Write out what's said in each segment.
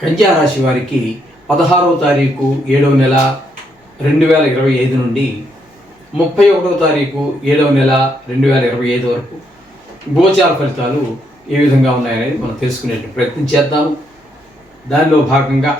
కన్యా రాశి వారికి పదహారవ తారీఖు ఏడవ నెల రెండు వేల ఇరవై ఐదు నుండి ముప్పై ఒకటవ తారీఖు ఏడవ నెల రెండు వేల ఇరవై ఐదు వరకు. గోచార ఫలితాలు ఏ విధంగా ఉన్నాయనేది మనం తెలుసుకునే ప్రయత్నం చేద్దాము. దానిలో భాగంగా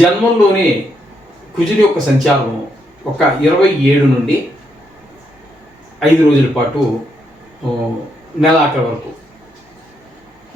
జన్మంలోనే కుజుని యొక్క సంచారం ఒక ఇరవై ఏడు నుండి ఐదు రోజుల పాటు నెలాఖరు వరకు.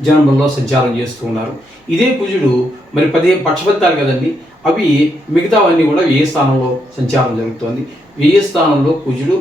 జనంలో సంచారం చేస్తూ ఉన్నారు. ఇదే కుజుడు మరి పదే పక్షఫలితాలు కదండి అవి మిగతావన్నీ కూడా వ్యయ స్థానంలో సంచారం జరుగుతోంది. వ్యయ స్థానంలో కుజుడు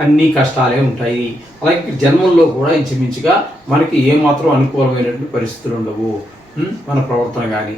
అన్ని కష్టాలే ఉంటాయి. అలాగే జన్మంలో కూడా ఇంచుమించుగా మనకి ఏమాత్రం అనుకూలమైనటువంటి పరిస్థితులు ఉండవు. మన ప్రవర్తన కానీ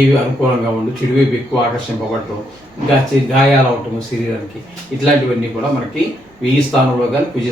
ఏవి అనుకూలంగా ఉండు చెడువైపు ఎక్కువ ఆకర్షింపబడటం ఇంకా గాయాలు అవటం శరీరానికి. ఇట్లాంటివన్నీ కూడా మనకి వెయ్యి స్థానంలో కానీ కుజ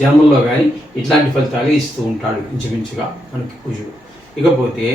జన్మల్లో కానీ ఇట్లాంటి ఫలితాలు ఇస్తూ ఉంటాడు ఇంచుమించుగా మనకి కుజుడు. ఇకపోతే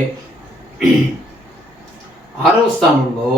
ఆరవ స్థానంలో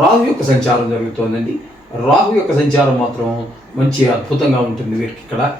రాహు యొక్క సంచారం జరుగుతోందండి. రాహు యొక్క సంచారం మాత్రం మంచి అద్భుతంగా ఉంటుంది. వీరికి ఇక్కడ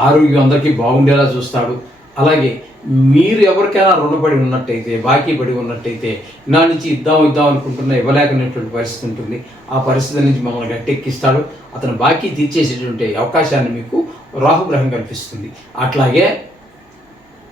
ఆరోగ్యం అందరికీ బాగుండేలా చూస్తాడు. అలాగే మీరు ఎవరికైనా రుణపడి ఉన్నట్టయితే బాకీ పడి ఉన్నట్టయితే నా నుంచి ఇద్దాం ఇద్దాం అనుకుంటున్నా ఇవ్వలేకనేటువంటి పరిస్థితి ఉంటుంది. ఆ పరిస్థితి నుంచి మమ్మల్ని గట్టెక్కిస్తాడు. అతను బాకీ తీర్చేసేటువంటి అవకాశాన్ని మీకు రాహుగ్రహం కల్పిస్తుంది. అట్లాగే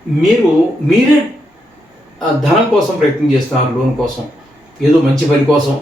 మీరు మీరే ధనం కోసం ప్రయత్నం చేస్తున్నారు లోన్ కోసం. ఏదో మంచి పని కోసం.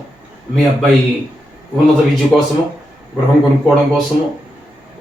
మీ అబ్బాయి ఉన్నత విద్య కోసము గృహం కొనుక్కోవడం కోసము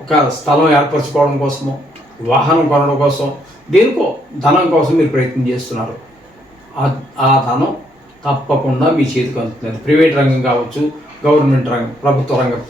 ఒక స్థలం ఏర్పరచుకోవడం కోసము వాహనం కొనడం కోసం దేనికో? ధనం కోసం మీరు ప్రయత్నం చేస్తున్నారు. ఆ- ధనం తప్పకుండా మీ చేతికి అందుతుంది. ప్రైవేట్ రంగం కావచ్చు గవర్నమెంట్ రంగం ప్రభుత్వ రంగం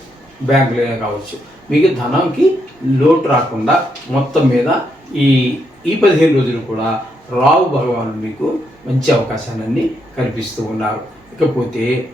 బ్యాంకులైనా కావచ్చు. మీకు ధనంకి లోటు రాకుండా మొత్తం మీద ఈ ఈ పదిహేను రోజులు కూడా రావు భగవానుడు మీకు మంచి అవకాశాలన్నీ కల్పిస్తూ ఉన్నారు. ఇకపోతే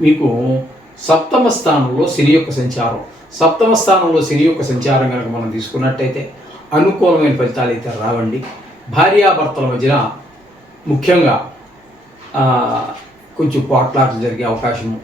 మీకు సప్తమ స్థానంలో శని యొక్క సంచారం. సప్తమ స్థానంలో శని యొక్క సంచారం కనుక మనం తీసుకున్నట్టయితే అనుకూలమైన ఫలితాలు అయితే రావండి. భార్యాభర్తల మధ్యన ముఖ్యంగా కొంచెం పోట్లాటలు జరిగే అవకాశము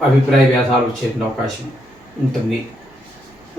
అభిప్రాయ భేదాలు వచ్చేటువంటి అవకాశం ఉంటుంది.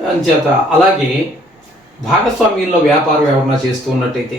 అంచేత అలాగే భాగస్వామ్యంలో వ్యాపారం ఎవరన్నా చేస్తూ ఉన్నట్టయితే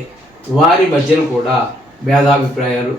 వారి మధ్యన కూడా భేదాభిప్రాయాలు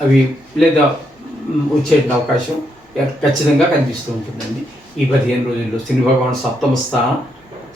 అవి లేదా మ్, వచ్చేటువంటి అవకాశం ఖచ్చితంగా కనిపిస్తూ ఉంటుందండి. ఈ పదిహేను రోజుల్లో శని భగవాన్ సప్తమ స్థానం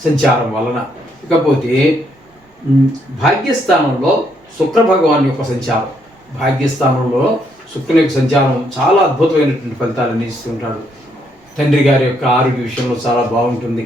సంచారం వలన. ఇకపోతే భాగ్యస్థానంలో శుక్ర భగవాన్ యొక్క సంచారం. భాగ్యస్థానంలో శుక్రుని యొక్క సంచారం చాలా అద్భుతమైనటువంటి ఫలితాలు అందిస్తుంటాడు. తండ్రి గారి యొక్క ఆరోగ్య విషయంలో చాలా బాగుంటుంది.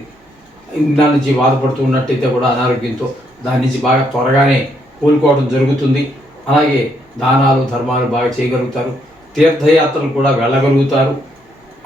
దాని నుంచి బాధపడుతూ ఉన్నట్టయితే కూడా అనారోగ్యంతో దాని నుంచి బాగా త్వరగానే కోలుకోవడం జరుగుతుంది. అలాగే దానాలు ధర్మాలు బాగా చేయగలుగుతారు. తీర్థయాత్రలు కూడా వెళ్ళగలుగుతారు.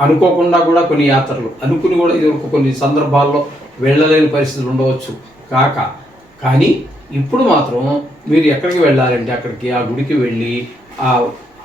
అనుకోకుండా కూడా కొన్ని యాత్రలు అనుకుని కూడా ఇది కొన్ని సందర్భాల్లో వెళ్ళలేని పరిస్థితులు ఉండవచ్చు. కాక. కానీ ఇప్పుడు మాత్రం మీరు ఎక్కడికి వెళ్ళాలంటే అక్కడికి ఆ గుడికి వెళ్ళి ఆ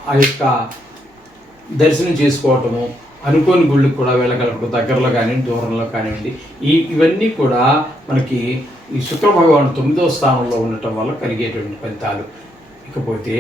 ఆ యొక్క దర్శనం చేసుకోవటము అనుకోని గుళ్ళకి కూడా వెళ్ళగలగడం దగ్గరలో కానివ్వండి దూరంలో కానివ్వండి. ఈ ఇవన్నీ కూడా మనకి ఈ శుక్ర భగవాన్ తొమ్మిదో స్థానంలో ఉండటం వల్ల కలిగేటువంటి ఫలితాలు. ఇకపోతే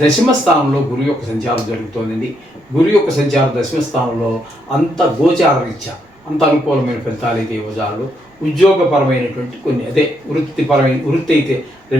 దశమ స్థానంలో గురు యొక్క సంచారం జరుగుతోందండి. గురు యొక్క సంచారం దశమ స్థానంలో అంత గోచార రీత్యా అంత అనుకూలమైన ఫలితాలు అయితే ఇవ్వజాలు ఉద్యోగపరమైనటువంటి కొన్ని అదే వృత్తిపరమైన వృత్తి అయితే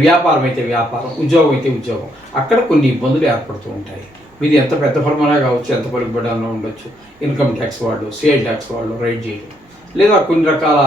వ్యాపారం అయితే వ్యాపారం ఉద్యోగం అయితే ఉద్యోగం. అక్కడ కొన్ని ఇబ్బందులు ఏర్పడుతూ ఉంటాయి. మీది ఎంత పెద్ద ఫర్మనా కావచ్చు ఎంత పలుకుబడాలో ఉండొచ్చు. ఇన్కమ్ ట్యాక్స్ వాళ్ళు సేల్ ట్యాక్స్ వాళ్ళు రైడ్ చేయడం. లేదా కొన్ని రకాల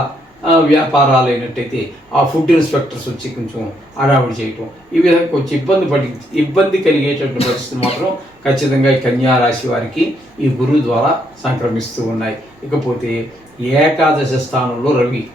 వ్యాపారాలు అయినట్టయితే ఆ ఫుడ్ ఇన్స్పెక్టర్స్ వచ్చి కొంచెం హడావుడి చేయటం. ఈ విధంగా కొంచెం ఇబ్బంది పడి ఇబ్బంది కలిగేటటువంటి పరిస్థితి మాత్రం ఖచ్చితంగా ఈ కన్యారాశి వారికి ఈ గురువు ద్వారా సంక్రమిస్తూ ఉన్నాయి. ఇకపోతే ఏకాదశి స్థానంలో రవి.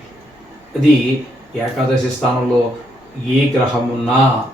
అది ఏకాదశి స్థానంలో ఏ గ్రహం ఉన్నా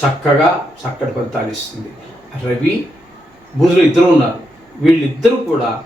చక్కగా చక్కటి ఫలితాలు ఇస్తుంది. రవి బుధులు ఇద్దరు ఉన్నారు. వీళ్ళిద్దరూ కూడా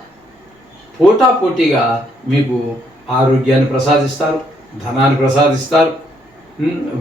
పోటాపోటీగా మీకు ఆరోగ్యాన్ని ప్రసాదిస్తారు ధనాన్ని ప్రసాదిస్తారు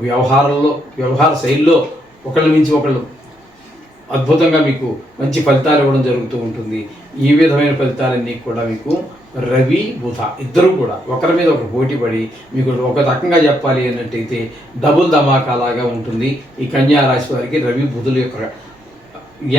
వ్యవహారంలో వ్యవహార శైలిలో ఒకళ్ళ నుంచి ఒకళ్ళు అద్భుతంగా మీకు మంచి ఫలితాలు ఇవ్వడం జరుగుతూ ఉంటుంది. ఈ విధమైన ఫలితాలన్నీ కూడా మీకు రవి బుధ ఇద్దరు కూడా ఒకరి మీద ఒకరు పోటీ పడి మీకు ఒక రకంగా చెప్పాలి అన్నట్టయితే డబుల్ ధమాకాలాగా ఉంటుంది. ఈ కన్యా రాశి వారికి రవి బుధుల యొక్క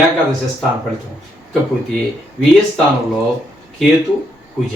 ఏకాదశి స్థాన ఫలితం. ఇకపోతే వ్యయ స్థానంలో కేతు కుజ.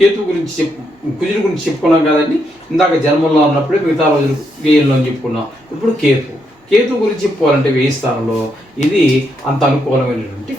కేతు గురించి చెప్పు కుజుడు గురించి చెప్పుకున్నాం కదండి. ఇందాక జన్మంలో ఉన్నప్పుడే మిగతా రోజులు వ్యయంలో అని చెప్పుకున్నాం. ఇప్పుడు కేతు కేతు గురించి చెప్పుకోవాలంటే వ్యయ స్థానంలో ఇది అంత అనుకూలమైనటువంటి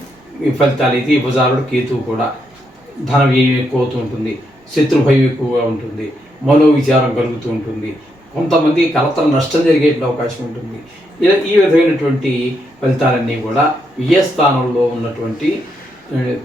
ఫలితాలు. ఇది ఉపజారుడు కేతువు కూడా. ధన వ్యయం ఎక్కువ అవుతూ ఉంటుంది శత్రుభయం ఎక్కువగా ఉంటుంది. మనోవిచారం కలుగుతూ ఉంటుంది. కొంతమంది కలతల నష్టం జరిగే అవకాశం ఉంటుంది. ఇలా ఈ విధమైనటువంటి ఫలితాలన్నీ కూడా వ్యయస్థానంలో ఉన్నటువంటి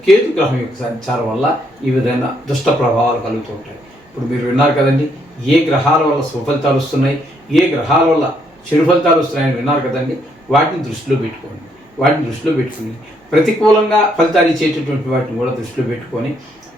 కేతు గ్రహం యొక్క సంచారం వల్ల ఈ విధమైన దుష్ట ప్రభావాలు కలుగుతూ ఉంటాయి. ఇప్పుడు మీరు విన్నారు కదండి ఏ గ్రహాల వల్ల సుఫలితాలు వస్తున్నాయి ఏ గ్రహాల వల్ల చెడు ఫలితాలు వస్తున్నాయని విన్నారు కదండి వాటిని దృష్టిలో పెట్టుకోండి. వాటిని దృష్టిలో పెట్టుకుని ప్రతికూలంగా ఫలితాలు ఇచ్చేటటువంటి వాటిని కూడా దృష్టిలో పెట్టుకొని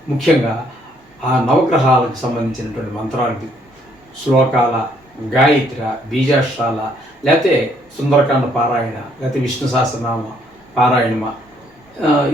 ముఖ్యంగా ఆ నవగ్రహాలకు సంబంధించినటువంటి మంత్రాలు శ్లోకాల గాయత్ర బీజాక్షరాల లేకపోతే సుందరకాండ పారాయణ లేకపోతే విష్ణు సహస్రనామ పారాయణమా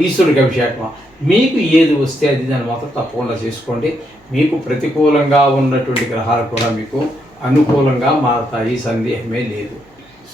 ఈశ్వరుడికి అభిషేకం మీకు ఏది వస్తే అది దాన్ని మాత్రం తప్పకుండా చేసుకోండి. మీకు ప్రతికూలంగా ఉన్నటువంటి గ్రహాలు కూడా మీకు అనుకూలంగా మారతాయి సందేహమే లేదు.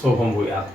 శుభం భూయాత్.